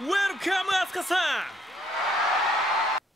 Welcome, Asuka-san!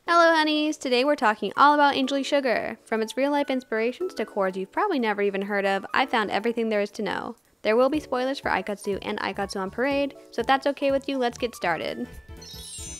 Hello, honeys! Today we're talking all about Angely Sugar. From its real life inspirations to coords you've probably never even heard of, I found everything there is to know. There will be spoilers for Aikatsu and Aikatsu on Parade, so if that's okay with you, let's get started.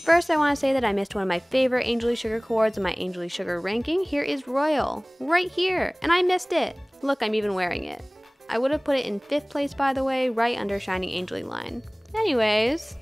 First, I want to say that I missed one of my favorite Angely Sugar coords in my Angely Sugar ranking. Here is Royal, right here, and I missed it. Look, I'm even wearing it. I would have put it in 5th place by the way, right under Shining Angel line. Anyways,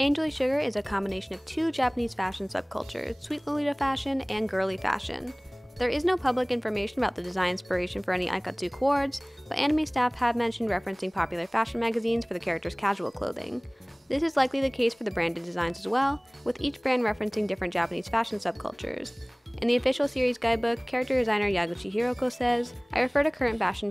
Angely Sugar is a combination of two Japanese fashion subcultures, Sweet Lolita fashion and girly fashion. There is no public information about the design inspiration for any Aikatsu coords, but anime staff have mentioned referencing popular fashion magazines for the character's casual clothing. This is likely the case for the branded designs as well, with each brand referencing different Japanese fashion subcultures. In the official series guidebook, character designer Yaguchi Hiroko says, I refer to current fashion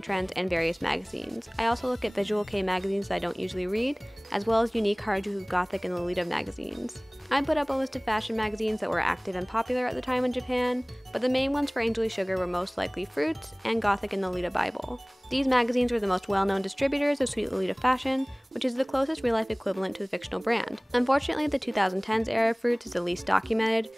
trends and various magazines. I also look at visual kei magazines that I don't usually read, as well as unique Harajuku Gothic and Lolita magazines. I put up a list of fashion magazines that were active and popular at the time in Japan, but the main ones for Angely Sugar were most likely Fruits and Gothic and Lolita Bible. These magazines were the most well-known distributors of Sweet Lolita fashion, which is the closest real-life equivalent to the fictional brand. Unfortunately, the 2010s era of Fruits is the least documented,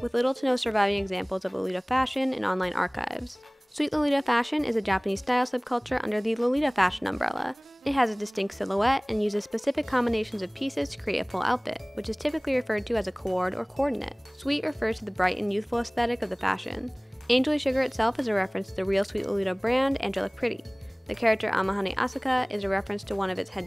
with little to no surviving examples of Lolita fashion in online archives. Sweet Lolita fashion is a Japanese style subculture under the Lolita fashion umbrella. It has a distinct silhouette and uses specific combinations of pieces to create a full outfit, which is typically referred to as a coord or coordinate. Sweet refers to the bright and youthful aesthetic of the fashion. Angely Sugar itself is a reference to the real Sweet Lolita brand, Angelic Pretty. The character Amahane Asuka is a reference to one of its head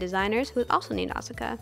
designers, who is also named Asuka.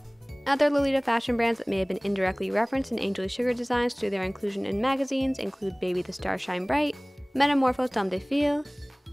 Other Lolita fashion brands that may have been indirectly referenced in Angely Sugar designs through their inclusion in magazines include Baby the Star Shine Bright, Metamorphose temps de fille,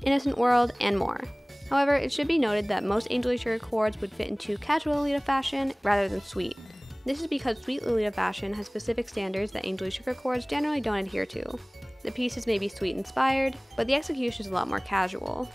Innocent World, and more. However, it should be noted that most Angely Sugar coords would fit into casual Lolita fashion rather than sweet. This is because sweet Lolita fashion has specific standards that Angely Sugar coords generally don't adhere to. The pieces may be sweet inspired, but the execution is a lot more casual.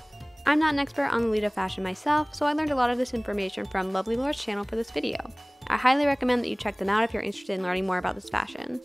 I'm not an expert on Lolita fashion myself, so I learned a lot of this information from Lovely Lore's channel for this video. I highly recommend that you check them out if you're interested in learning more about this fashion.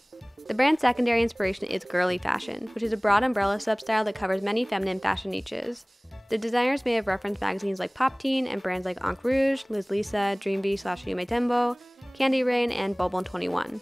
The brand's secondary inspiration is girly fashion, which is a broad umbrella substyle that covers many feminine fashion niches. The designers may have referenced magazines like Pop Teen and brands like Encre Rouge, Liz Lisa, Dreamvee slash Yume Tembo, Candy Rain, and Bobon 21.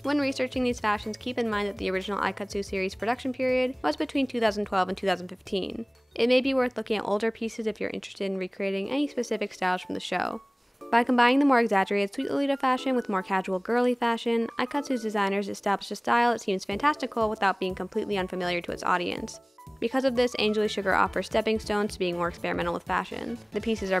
When researching these fashions, keep in mind that the original Aikatsu series production period was between 2012 and 2015. It may be worth looking at older pieces if you're interested in recreating any specific styles from the show. By combining the more exaggerated Sweet Lolita fashion with more casual girly fashion, Aikatsu's designers established a style that seems fantastical without being completely unfamiliar to its audience. Because of this, Angely Sugar offers stepping stones to being more experimental with fashion. The pieces are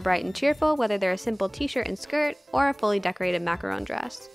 bright and cheerful, whether they're a simple t-shirt and skirt or a fully decorated macaron dress.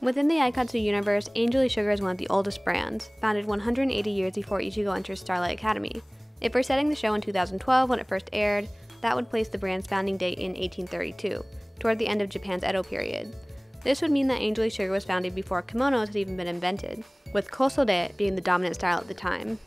Within the Aikatsu universe, Angely Sugar is one of the oldest brands, founded 180 years before Ichigo enters Starlight Academy. If we're setting the show in 2012 when it first aired, that would place the brand's founding date in 1832, toward the end of Japan's Edo period. This would mean that Angely Sugar was founded before kimonos had even been invented, with kosode being the dominant style at the time.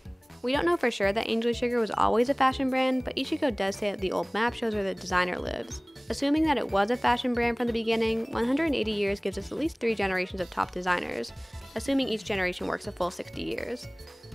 We don't know for sure that Angely Sugar was always a fashion brand, but Ichigo does say that the old map shows where the designer lives. Assuming that it was a fashion brand from the beginning, 180 years gives us at least three generations of top designers, assuming each generation works a full 60 years.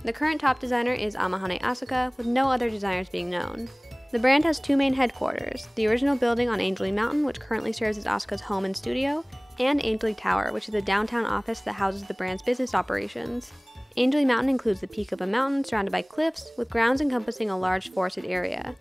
The current top designer is Amahane Asuka, with no other designers being known. The brand has two main headquarters, the original building on Angely Mountain, which currently serves as Asuka's home and studio, and Angely Tower, which is the downtown office that houses the brand's business operations. Angely Mountain includes the peak of a mountain surrounded by cliffs, with grounds encompassing a large forested area.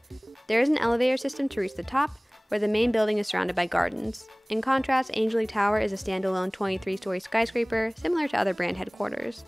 There is an elevator system to reach the top, where the main building is surrounded by gardens. In contrast, Angely Tower is a standalone 23 story skyscraper, similar to other brand headquarters.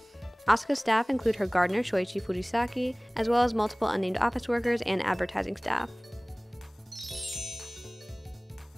Asuka's staff include her gardener Shoichi Fujisaki, as well as multiple unnamed office workers and advertising staff.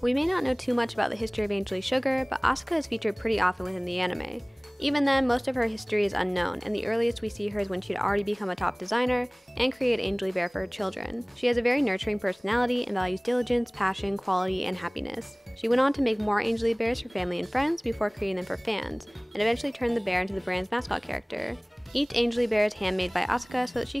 We may not know too much about the history of Angely Sugar, but Asuka is featured pretty often within the anime. Even then, most of her history is unknown, and the earliest we see her is when she'd already become a top designer and create Angely Bear for her children. She has a very nurturing personality and values diligence, passion, quality, and happiness. She went on to make more Angely Bears for family and friends before creating them for fans, and eventually turned the bear into the brand's mascot character. Each Angely Bear is handmade by Asuka so that she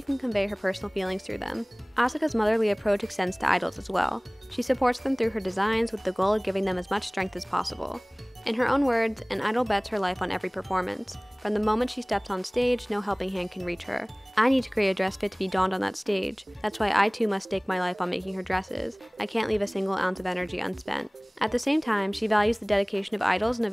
can convey her personal feelings through them. Asuka's motherly approach extends to idols as well. She supports them through her designs with the goal of giving them as much strength as possible. In her own words, an idol bets her life on every performance. From the moment she steps on stage, no helping hand can reach her. I need to create a dress fit to be donned on that stage. That's why I too must stake my life on making her dresses. I can't leave a single ounce of energy unspent. At the same time, she values the dedication of idols and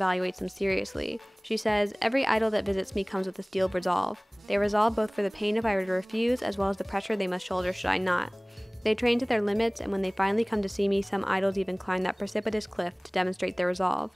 evaluates them seriously. She says, Every idol that visits me comes with a steel resolve. They resolve both for the pain if I were to refuse, as well as the pressure they must shoulder should I not. They train to their limits, and when they finally come to see me, some idols even climb that precipitous cliff to demonstrate their resolve.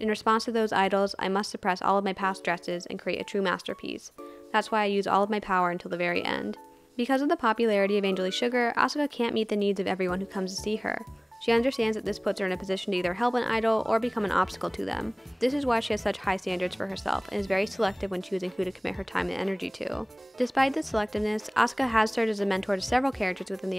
In response to those idols, I must suppress all of my past dresses and create a true masterpiece. That's why I use all of my power until the very end. Because of the popularity of Angely Sugar, Asuka can't meet the needs of everyone who comes to see her. She understands that this puts her in a position to either help an idol or become an obstacle to them. This is why she has such high standards for herself and is very selective when choosing who to commit her time and energy to. Despite this selectiveness, Asuka has served as a mentor to several characters within the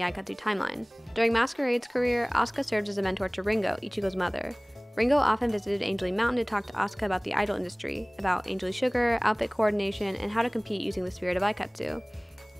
Aikatsu timeline. During Masquerade's career, Asuka serves as a mentor to Ringo, Ichigo's mother. Ringo often visited Angely Mountain to talk to Asuka about the idol industry, about Angely Sugar, outfit coordination, and how to compete using the spirit of Aikatsu.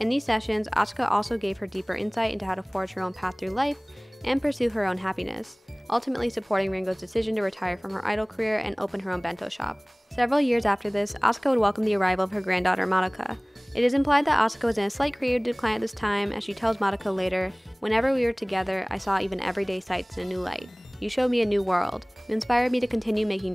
In these sessions, Asuka also gave her deeper insight into how to forge her own path through life and pursue her own happiness, ultimately supporting Ringo's decision to retire from her idol career and open her own bento shop. Several years after this, Asuka would welcome the arrival of her granddaughter Madoka. It is implied that Asuka was in a slight creative decline at this time, as she tells Madoka later, Whenever we were together, I saw even everyday sights in a new light. You showed me a new world. You inspired me to continue making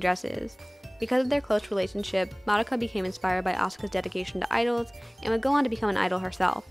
dresses. Because of their close relationship, Madoka became inspired by Asuka's dedication to idols and would go on to become an idol herself.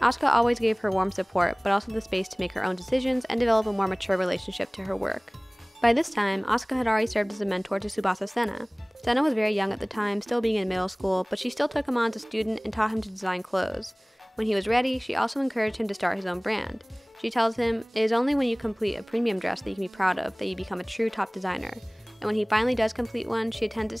Asuka always gave her warm support, but also the space to make her own decisions and develop a more mature relationship to her work. By this time, Asuka had already served as a mentor to Tsubasa Senna. Senna was very young at the time, still being in middle school, but she still took him on as a student and taught him to design clothes. When he was ready, she also encouraged him to start his own brand. She tells him, It is only when you complete a premium dress that you can be proud of that you become a true top designer. And when he finally does complete one, she attends its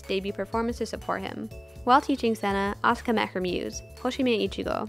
debut performance to support him. While teaching Senna, Asuka met her muse, Hoshimiya Ichigo.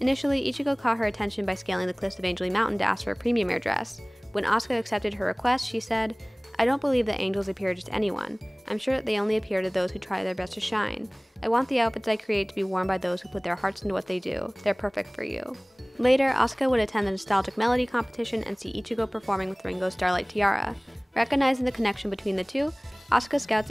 Initially, Ichigo caught her attention by scaling the cliffs of Angely Mountain to ask for a premium rare dress. When Asuka accepted her request, she said, I don't believe that angels appear to just anyone. I'm sure that they only appear to those who try their best to shine. I want the outfits I create to be worn by those who put their hearts into what they do. They're perfect for you. Later, Asuka would attend the Nostalgic Melody competition and see Ichigo performing with Ringo's Starlight Tiara. Recognizing the connection between the two, Asuka scouts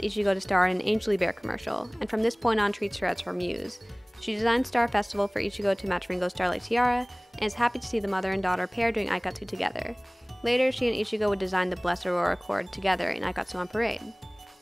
Ichigo to star in an Angely Bear commercial, and from this point on treats her as her muse. She designed Star Festival for Ichigo to match Ringo's Starlight Tiara, and is happy to see the mother and daughter pair doing Aikatsu together. Later, she and Ichigo would design the Blessed Aurora coord together in Aikatsu on Parade.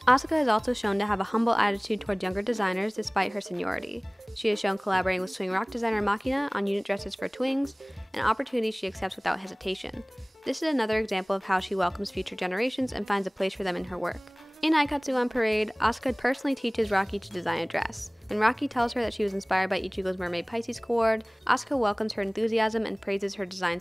Asuka is also shown to have a humble attitude toward younger designers despite her seniority. She is shown collaborating with swing rock designer Makina on unit dresses for Twings, an opportunity she accepts without hesitation. This is another example of how she welcomes future generations and finds a place for them in her work. In Aikatsu on Parade, Asuka personally teaches Raki to design a dress. When Raki tells her that she was inspired by Ichigo's Mermaid Pisces coord, Asuka welcomes her enthusiasm and praises her design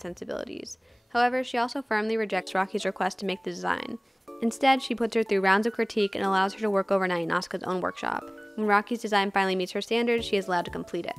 sensibilities. However, she also firmly rejects Raki's request to make the design. Instead, she puts her through rounds of critique and allows her to work overnight in Asuka's own workshop. When Raki's design finally meets her standards, she is allowed to complete it.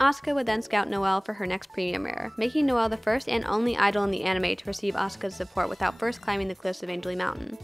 Asuka would then scout Noelle for her next premium rare, making Noelle the first and only idol in the anime to receive Asuka's support without first climbing the cliffs of Angely Mountain.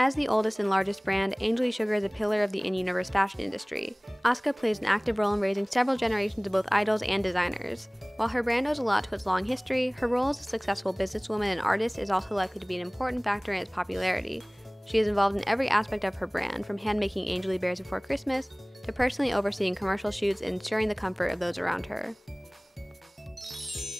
As the oldest and largest brand, Angely Sugar is a pillar of the in-universe fashion industry. Asuka plays an active role in raising several generations of both idols and designers. While her brand owes a lot to its long history, her role as a successful businesswoman and artist is also likely to be an important factor in its popularity. She is involved in every aspect of her brand, from hand-making Angely Bears before Christmas, to personally overseeing commercial shoots and ensuring the comfort of those around her.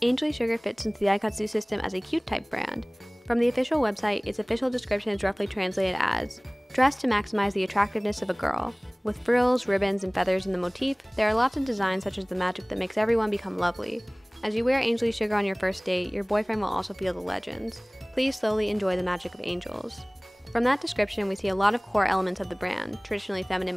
Angely Sugar fits into the Aikatsu system as a cute type brand. From the official website, its official description is roughly translated as dressed to maximize the attractiveness of a girl. With frills, ribbons, and feathers in the motif, there are lots of designs such as the magic that makes everyone become lovely. As you wear Angely Sugar on your first date, your boyfriend will also feel the legends. Please slowly enjoy the magic of angels. From that description, we see a lot of core elements of the brand traditionally feminine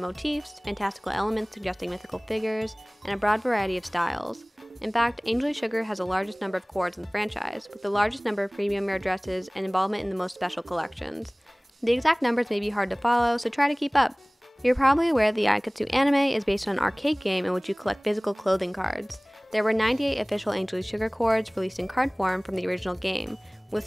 motifs, fantastical elements suggesting mythical figures, and a broad variety of styles. In fact, Angely Sugar has the largest number of coords in the franchise, with the largest number of premium rare dresses and involvement in the most special collections. The exact numbers may be hard to follow, so try to keep up. You're probably aware the Aikatsu anime is based on an arcade game in which you collect physical clothing cards. There were 98 official Angely Sugar coords released in card form from the original game, with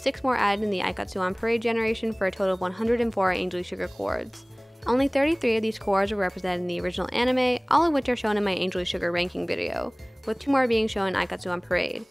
6 more added in the Aikatsu on Parade generation for a total of 104 Angely Sugar coords. Only 33 of these coords were represented in the original anime, all of which are shown in my Angely Sugar ranking video, with 2 more being shown Aikatsu on Parade.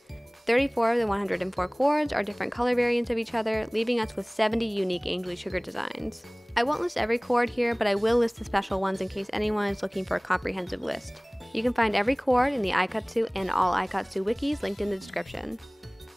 34 of the 104 coords are different color variants of each other, leaving us with 70 unique Angely Sugar designs. I won't list every coord here, but I will list the special ones in case anyone is looking for a comprehensive list. You can find every coord in the Aikatsu and all Aikatsu wikis linked in the description.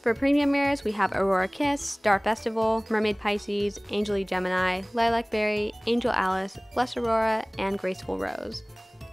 For premium rares, we have Aurora Kiss, Star Festival, Mermaid Pisces, Angely Gemini, Lilac Berry, Angel Alice, Blessed Aurora, and Graceful Rose.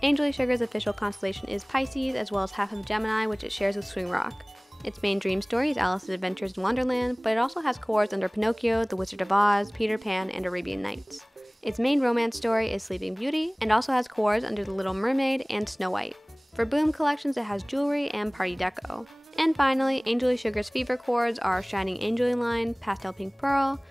Angely Sugar's official constellation is Pisces, as well as half of Gemini, which it shares with Swing Rock. Its main dream story is Alice's adventures in Wonderland, but it also has coords under Pinocchio, The Wizard of Oz, Peter Pan, and Arabian Nights. Its main romance story is Sleeping Beauty, and also has coords under The Little Mermaid and Snow White. For Boom collections, it has jewelry and party deco. And finally, Angely Sugar's fever coords are Shining Angeline, Line, Pastel Pink Pearl,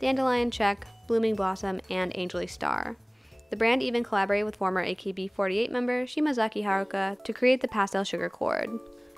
Dandelion Check, Blooming Blossom, and Angely Star. The brand even collaborated with former AKB48 member Shimazaki Haruka to create the pastel sugar coord.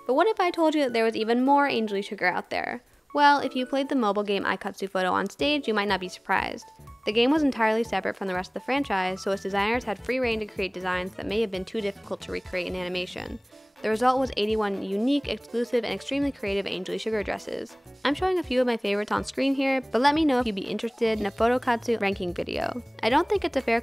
But what if I told you that there was even more Angely Sugar out there? Well, if you played the mobile game Aikatsu Photo on stage, you might not be surprised. The game was entirely separate from the rest of the franchise, so its designers had free reign to create designs that may have been too difficult to recreate in animation. The result was 81 unique, exclusive, and extremely creative Angely Sugar dresses. I'm showing a few of my favorites on screen here, but let me know if you'd be interested in a Photokatsu ranking video. I don't think it's a fair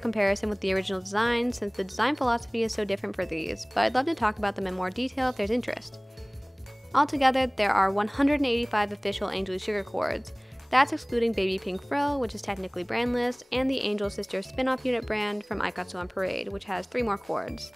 comparison with the original design since the design philosophy is so different for these, but I'd love to talk about them in more detail if there's interest. Altogether, there are 185 official Angely Sugar coords. That's excluding Baby Pink Frill, which is technically brandless, and the Angel Sister spin-off unit brand from Aikatsu on Parade, which has three more coords.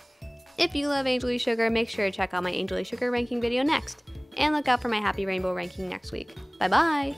If you love Angely Sugar, make sure to check out my Angely Sugar ranking video next, and look out for my Happy Rainbow ranking next week. Bye bye!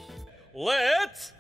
Let's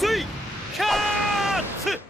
see! Cut!